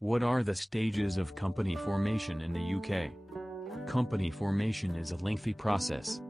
What are the stages of company formation in the UK? Company formation is a lengthy process.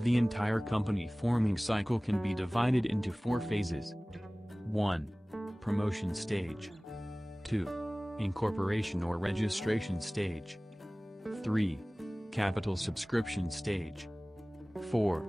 The entire company forming cycle can be divided into four phases. 1. Promotion stage. 2. Incorporation or registration stage. 3. Capital subscription stage. 4.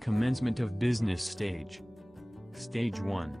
Commencement of business stage. Stage 1.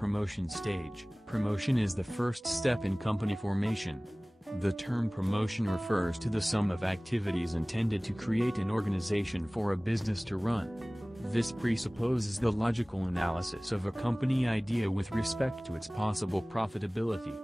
Promotion stage. Promotion is the first step in company formation. The term promotion refers to the sum of activities intended to create an organization for a business to run. This presupposes the logical analysis of a company idea with respect to its possible profitability.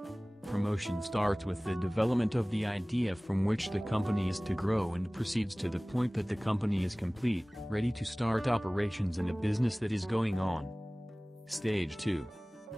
Promotion starts with the development of the idea from which the company is to grow and proceeds to the point that the company is complete, ready to start operations in a business that is going on. Stage 2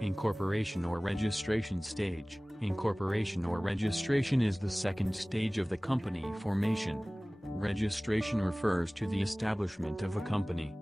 Incorporation or registration stage. Incorporation or registration is the second stage of the company formation. Registration refers to the establishment of a company.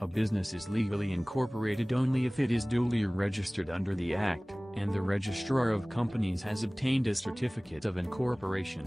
A business is legally incorporated only if it is duly registered under the Act, and the Registrar of Companies has obtained a certificate of incorporation.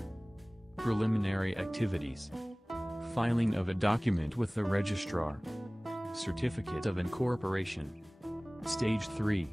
Preliminary activities. Filing of a document with the Registrar. Certificate of incorporation. Stage 3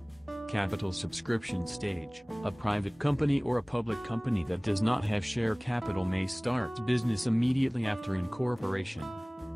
Capital subscription stage. A private company or a public company that does not have share capital may start business immediately after incorporation.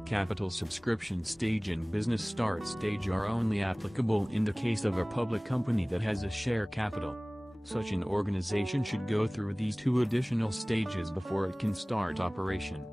Capital subscription stage and business start stage are only applicable in the case of a public company that has a share capital. Such an organization should go through these two additional stages before it can start operation.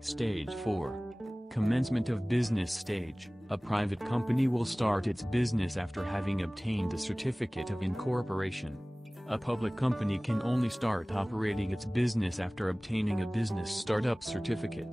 Stage 4. Commencement of business stage. A private company will start its business after having obtained a certificate of incorporation. A public company can only start operating its business after obtaining a business startup certificate.